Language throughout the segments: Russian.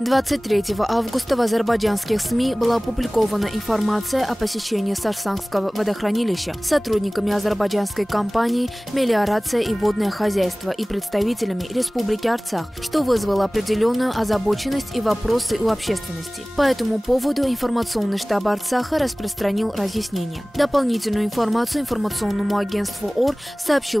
23 августа в азербайджанских СМИ была опубликована информация о посещении Сарсангского водохранилища сотрудниками азербайджанской компании «Мелиорация и водное хозяйство» и представителями Республики Арцах, что вызвало определенную озабоченность и вопросы у общественности. По этому поводу информационный штаб Арцаха распространил разъяснение. Дополнительную информацию информационному агентству ОР сообщил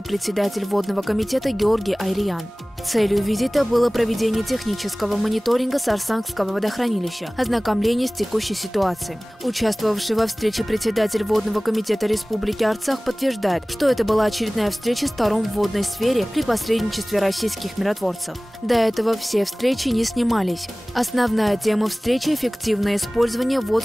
председатель Водного комитета Георгий Айриян. Целью визита было проведение технического мониторинга Сарсангского водохранилища, ознакомление с текущей ситуацией. Участвовавший во встрече председатель Водного комитета Республики Арцах подтверждает, что это была очередная встреча сторон в водной сфере при посредничестве российских миротворцев. До этого все встречи не снимались. Основная тема встречи – эффективное использование вод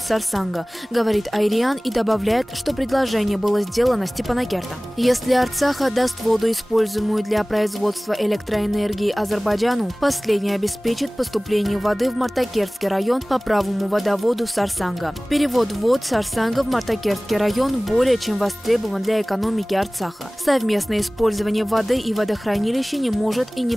Сарсанга, говорит Айриан и добавляет, что предложение было сделано Степанакертом. Если Арцах отдаст воду, используемую для производства электроэнергии Азербайджану, последний обеспечит поступление воды в Мартакерский район по правому водоводу Сарсанга. Перевод вод Сарсанга в Мартакерский район более чем востребован для экономики Арцаха. Совместное использование воды и водохранилища не может и не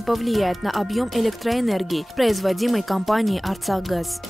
повлияет на объем электроэнергии, производимой компанией «Арцахгаз».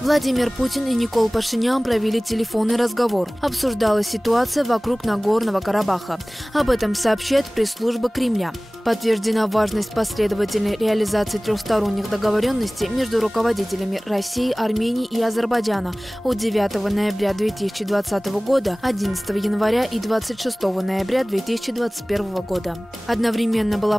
Владимир Путин и Никол Пашинян провели телефонный разговор. Обсуждалась ситуация вокруг Нагорного Карабаха. Об этом сообщает пресс-служба Кремля. Подтверждена важность последовательной реализации трехсторонних договоренностей между руководителями России, Армении и Азербайджана от 9 ноября 2020 года, 11 января и 26 ноября 2021 года. Одновременно была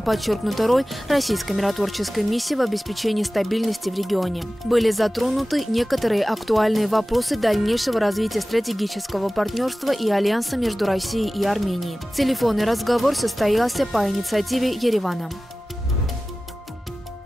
подчеркнута роль российской миротворческой миссии в обеспечении стабильности в регионе. Были затронуты некоторые актуальные вопросы дальнейшего развития стратегического партнерства и альянса между Россией и Арменией. Телефонный разговор состоялся по инициативе Еревана.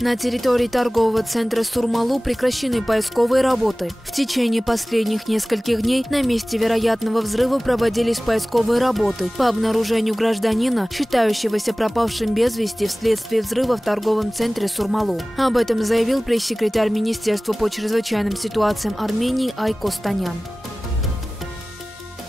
На территории торгового центра Сурмалу прекращены поисковые работы. В течение последних нескольких дней на месте вероятного взрыва проводились поисковые работы по обнаружению гражданина, считающегося пропавшим без вести вследствие взрыва в торговом центре Сурмалу. Об этом заявил пресс-секретарь Министерства по чрезвычайным ситуациям Армении Айко Станян.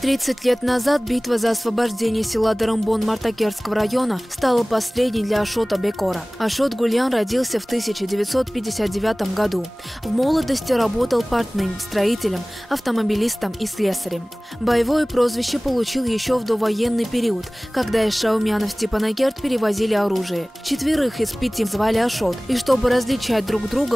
30 лет назад битва за освобождение села Дарамбон Мартакерского района стала последней для Ашота Бекора. Ашот Гульян родился в 1959 году. В молодости работал портным, строителем, автомобилистом и слесарем. Боевое прозвище получил еще в довоенный период, когда из Шаумянов Степанакерт перевозили оружие. Четверых из пяти звали Ашот, и чтобы различать друг друга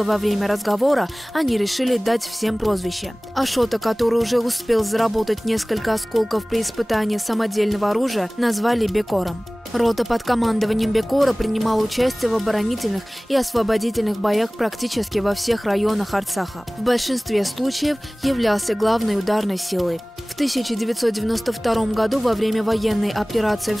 во время разговора, они решили дать всем прозвище. Ашота, который уже успел заработать несколько осколков при испытании самодельного оружия назвали Бекором. Рота под командованием Бекора принимала участие в оборонительных и освободительных боях практически во всех районах Арцаха. В большинстве случаев являлся главной ударной силой. В 1992 году во время военной операции в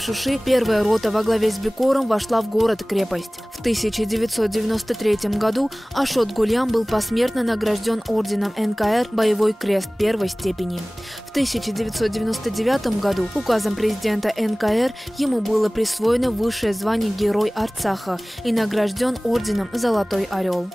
Шуши первая рота во главе с Бекором вошла в город-крепость. В 1993 году Ашот Гульян был посмертно награжден орденом НКР «Боевой крест» первой степени. В 1999 году указом президента НКР ему было присвоено высшее звание Герой Арцаха и награжден орденом «Золотой орел».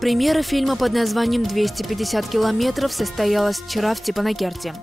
Премьера фильма под названием «250 километров» состоялась вчера в Степанакерте.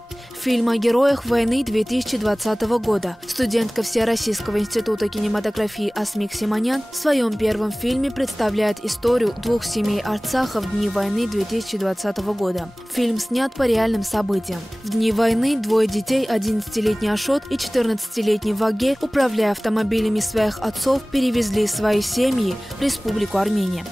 Фильм о героях войны 2020 года. Студентка Всероссийского института кинематографии Асмик Симонян в своем первом фильме представляет историю двух семей Арцаха в дни войны 2020 года. Фильм снят по реальным событиям. В дни войны двое детей, 11-летний Ашот и 14-летний Ваге, управляя автомобилями своих отцов, перевезли свои семьи в Республику Армения.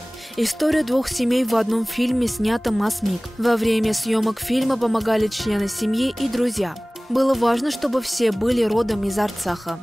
История двух семей в одном фильме снята масс-миг. Во время съемок фильма помогали члены семьи и друзья. Было важно, чтобы все были родом из Арцаха.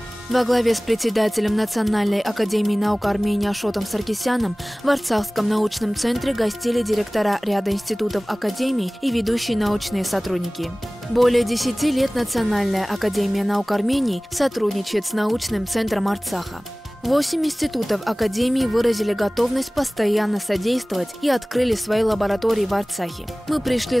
Во главе с председателем Национальной академии наук Армении Ашотом Саркисяном в Арцахском научном центре гостили директора ряда институтов академии и ведущие научные сотрудники. Более 10 лет Национальная академия наук Армении сотрудничает с научным центром Арцаха. Восемь институтов Академии выразили готовность постоянно содействовать и открыли свои лаборатории в Арцахе. Мы пришли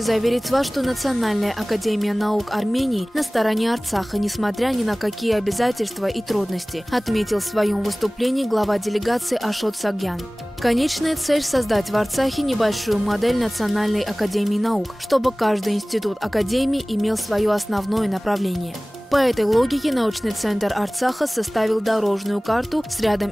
заверить вас, что Национальная Академия наук Армении на стороне Арцаха, несмотря ни на какие обязательства и трудности, отметил в своем выступлении глава делегации Ашот Сагьян. Конечная цель – создать в Арцахе небольшую модель Национальной академии наук, чтобы каждый институт академии имел свое основное направление – По этой логике научный центр Арцаха составил дорожную карту с рядом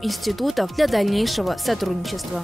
институтов для дальнейшего сотрудничества.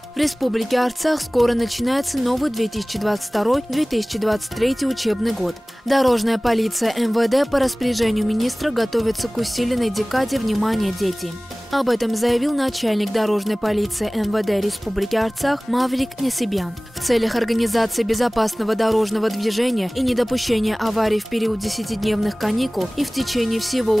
В Республике Арцах скоро начинается новый 2022-2023 учебный год. Дорожная полиция МВД по распоряжению министра готовится к усиленной декаде внимания детей. Об этом заявил начальник дорожной полиции МВД Республики Арцах Маврик Несибян. В целях организации безопасного дорожного движения и недопущения аварий в период десятидневных каникул и в течение всего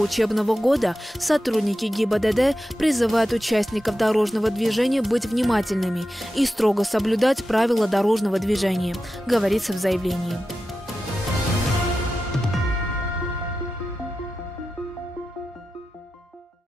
учебного года сотрудники ГИБДД призывают участников дорожного движения быть внимательными и строго соблюдать правила дорожного движения, говорится в заявлении.